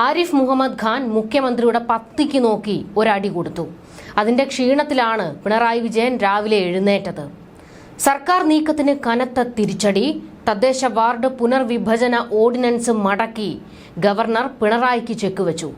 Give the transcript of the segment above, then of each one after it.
ആരിഫ് മുഹമ്മദ് ഖാൻ മുഖ്യമന്ത്രിയുടെ പത്തിക്ക് നോക്കി ഒരടി കൊടുത്തു. അതിന്റെ ക്ഷീണത്തിലാണ് പിണറായി വിജയൻ രാവിലെ എഴുന്നേറ്റത്. സർക്കാർ നീക്കത്തിന് കനത്ത തിരിച്ചടി തദ്ദേശ വാർഡ് പുനർവിഭജന ഓർഡിനൻസ് മടക്കി ഗവർണർ പിണറായിക്ക് ചെക്ക് വെച്ചു.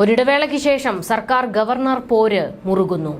ഒരിടവേളയ്ക്ക് ശേഷം സർക്കാർ ഗവർണർ പോര് മുറുകുന്നു.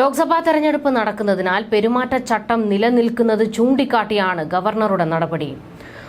ലോക്സഭാ തെരഞ്ഞെടുപ്പ് നടക്കുന്നതിനാൽ പെരുമാറ്റച്ചട്ടം നിലനിൽക്കുന്നത് ചൂണ്ടിക്കാട്ടിയാണ് ഗവർണറുടെ നടപടി.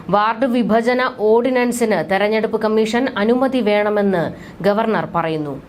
വാർഡ് വിഭജന ഓർഡിനൻസിന് തെരഞ്ഞെടുപ്പ് കമ്മീഷൻ അനുമതി വേണമെന്ന് ഗവർണർ പറയുന്നു.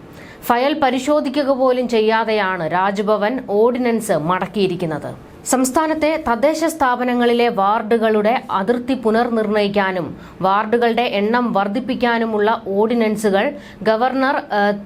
ഫയൽ പരിശോധിക്കുക പോലും ചെയ്യാതെയാണ് രാജ്ഭവൻ ഓർഡിനൻസ് മടക്കിയിരിക്കുന്നത്. സംസ്ഥാനത്തെ തദ്ദേശ സ്ഥാപനങ്ങളിലെ വാർഡുകളുടെ അതിർത്തി പുനർനിർണയിക്കാനും വാർഡുകളുടെ എണ്ണം വർദ്ധിപ്പിക്കാനുമുള്ള ഓർഡിനൻസുകൾ ഗവർണർ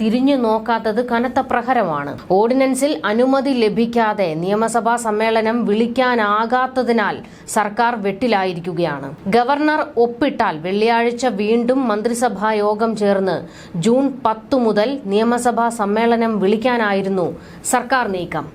തിരിഞ്ഞു നോക്കാത്തത് കനത്ത പ്രഹരമാണ്. ഓർഡിനൻസിൽ അനുമതി ലഭിക്കാതെ നിയമസഭാ സമ്മേളനം വിളിക്കാനാകാത്തതിനാൽ സർക്കാർ വെട്ടിലായിരിക്കുകയാണ്. ഗവർണർ ഒപ്പിട്ടാൽ വെള്ളിയാഴ്ച വീണ്ടും മന്ത്രിസഭാ യോഗം ചേർന്ന് ജൂൺ പത്തു മുതൽ നിയമസഭാ സമ്മേളനം വിളിക്കാനായിരുന്നു സർക്കാർ നീക്കം.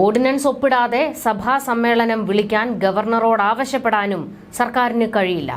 ഓർഡിനൻസ് ഒപ്പിടാതെ സഭാ സമ്മേളനം വിളിക്കാൻ ഗവർണറോട് ആവശ്യപ്പെടാനും സർക്കാരിന് കഴിയില്ല.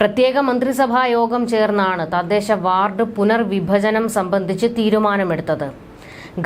പ്രത്യേക മന്ത്രിസഭാ യോഗം ചേർന്നാണ് തദ്ദേശ വാർഡ് പുനർവിഭജനം സംബന്ധിച്ച് തീരുമാനമെടുത്തത്.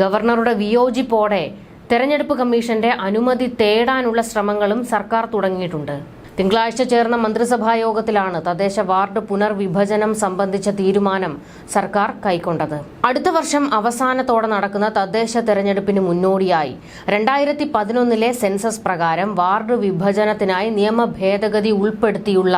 ഗവർണറുടെ വിയോജിപ്പോടെ തെരഞ്ഞെടുപ്പ് കമ്മീഷന്റെ അനുമതി തേടാനുള്ള ശ്രമങ്ങളും സർക്കാർ തുടങ്ങിയിട്ടുണ്ട്. തിങ്കളാഴ്ച ചേർന്ന മന്ത്രിസഭാ യോഗത്തിലാണ് തദ്ദേശ വാർഡ് പുനർവിഭജനം സംബന്ധിച്ച തീരുമാനം സർക്കാർ കൈക്കൊണ്ടത്. അടുത്ത വർഷം അവസാനത്തോടെ നടക്കുന്ന തദ്ദേശ തെരഞ്ഞെടുപ്പിന് മുന്നോടിയായി. രണ്ടായിരത്തി പതിനൊന്നിലെ സെൻസസ് പ്രകാരം വാർഡ് വിഭജനത്തിനായി നിയമ ഭേദഗതി ഉൾപ്പെടുത്തിയുള്ള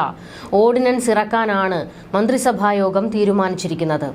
ഓർഡിനൻസ് ഇറക്കാനാണ് മന്ത്രിസഭാ യോഗം തീരുമാനിച്ചിരിക്കുന്നത്.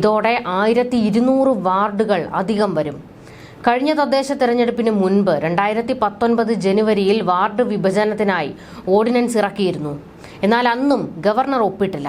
ഇതോടെ ആയിരത്തി വാർഡുകൾ അധികം വരും. കഴിഞ്ഞ തദ്ദേശ തെരഞ്ഞെടുപ്പിന് മുൻപ് രണ്ടായിരത്തി പത്തൊൻപത് ജനുവരിയിൽ വാർഡ് വിഭജനത്തിനായി ഓർഡിനൻസ് ഇറക്കിയിരുന്നു. എന്നാൽ അന്നും ഗവർണർ ഒപ്പിട്ടില്ല.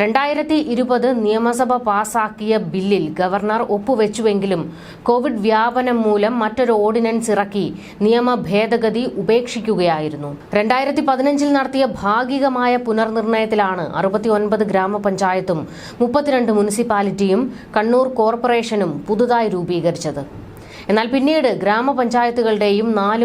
രണ്ടായിരത്തി ഇരുപത് നിയമസഭ പാസാക്കിയ ബില്ലിൽ ഗവർണർ ഒപ്പുവെച്ചുവെങ്കിലും കോവിഡ് വ്യാപനം മൂലം മറ്റൊരു ഓർഡിനൻസ് ഇറക്കി നിയമ ഭേദഗതി ഉപേക്ഷിക്കുകയായിരുന്നു. രണ്ടായിരത്തി പതിനഞ്ചിൽ നടത്തിയ ഭാഗികമായ പുനർനിർണയത്തിലാണ് അറുപത്തി ഒൻപത് ഗ്രാമപഞ്ചായത്തും മുപ്പത്തിരണ്ട് മുനിസിപ്പാലിറ്റിയും കണ്ണൂർ കോർപ്പറേഷനും പുതുതായി രൂപീകരിച്ചത്. എന്നാൽ പിന്നീട് ഗ്രാമപഞ്ചായത്തുകളുടെയും നാല്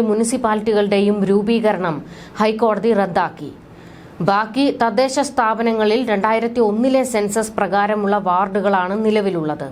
മുനിസിപ്പാലിറ്റികളുടെയും രൂപീകരണം ഹൈക്കോടതി റദ്ദാക്കി. ബാക്കി തദ്ദേശ സ്ഥാപനങ്ങളിൽ രണ്ടായിരത്തി ഒന്നിലെ സെൻസസ് പ്രകാരമുള്ള വാർഡുകളാണ് നിലവിലുള്ളത്.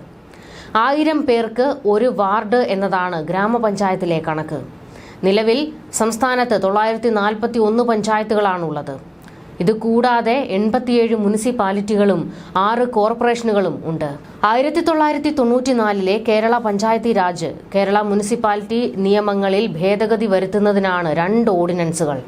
ആയിരം പേർക്ക് ഒരു വാർഡ് എന്നതാണ് ഗ്രാമപഞ്ചായത്തിലെ കണക്ക്. നിലവിൽ സംസ്ഥാനത്ത് തൊള്ളായിരത്തി നാൽപ്പത്തി ഒന്ന് പഞ്ചായത്തുകളാണുള്ളത്. ഇത് കൂടാതെ എൺപത്തിയേഴ് മുനിസിപ്പാലിറ്റികളും ആറ് കോർപ്പറേഷനുകളും ഉണ്ട്. ആയിരത്തി തൊള്ളായിരത്തി തൊണ്ണൂറ്റിനാലിലെ കേരള പഞ്ചായത്തി രാജ് കേരള മുനിസിപ്പാലിറ്റി നിയമങ്ങളിൽ ഭേദഗതി വരുത്തുന്നതിനാണ് രണ്ട് ഓർഡിനൻസുകൾ.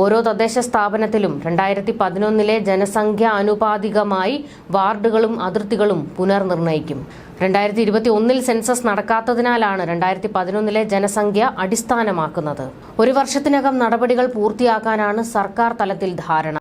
ഓരോ തദ്ദേശ സ്ഥാപനത്തിലും രണ്ടായിരത്തി പതിനൊന്നിലെ ജനസംഖ്യ അനുപാതികമായി വാർഡുകളും അതിർത്തികളും പുനർനിർണയിക്കും രണ്ടായിരത്തി ഇരുപത്തി ഒന്നിൽ സെൻസസ് നടക്കാത്തതിനാലാണ് രണ്ടായിരത്തി പതിനൊന്നിലെ ജനസംഖ്യ അടിസ്ഥാനമാക്കുന്നത്. ഒരു വർഷത്തിനകം നടപടികൾ പൂർത്തിയാക്കാനാണ് സർക്കാർ തലത്തിൽ ധാരണ.